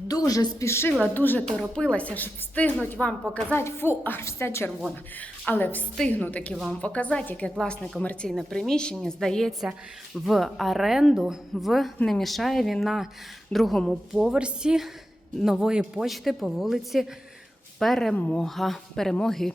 Дуже спішила, дуже торопилася, щоб встигнути вам показати. Фу, аж вся червона. Але встигну таки вам показати, яке класне комерційне приміщення здається в оренду в Немішаєві на другому поверсі нової почти по вулиці Перемога. Перемоги.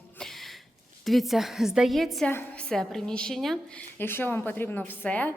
Дивіться, здається, все приміщення. Якщо вам потрібно все,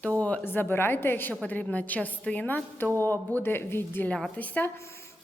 то забирайте. Якщо потрібна частина, то буде відділятися,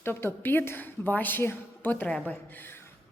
тобто під ваші потреби.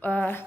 Е,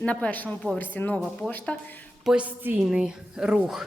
На першому поверсі нова пошта, постійний рух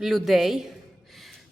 людей.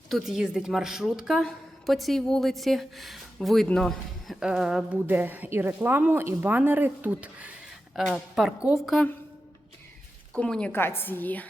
Тут їздить маршрутка по цій вулиці. Видно е, буде і рекламу, і банери. Тут е, парковка, комунікації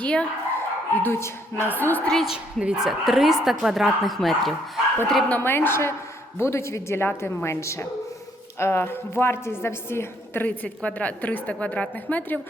є. Йдуть на зустріч. Дивіться, 300 квадратних метрів. Потрібно менше, будуть відділяти менше. Е, вартість за всі 30 квадра... 300 квадратних метрів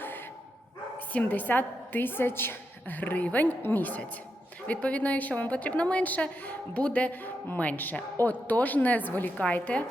70 тисяч гривень місяць. Відповідно, якщо вам потрібно менше, буде менше. Отож, не зволікайте.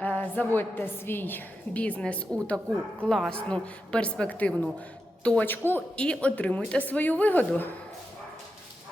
Е, Заводьте свій бізнес у таку класну перспективну точку і отримуйте свою вигоду.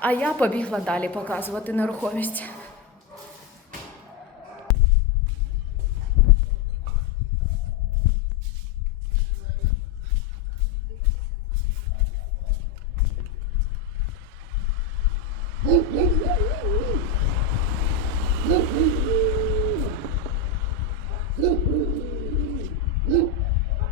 А я побігла далі показувати нерухомість.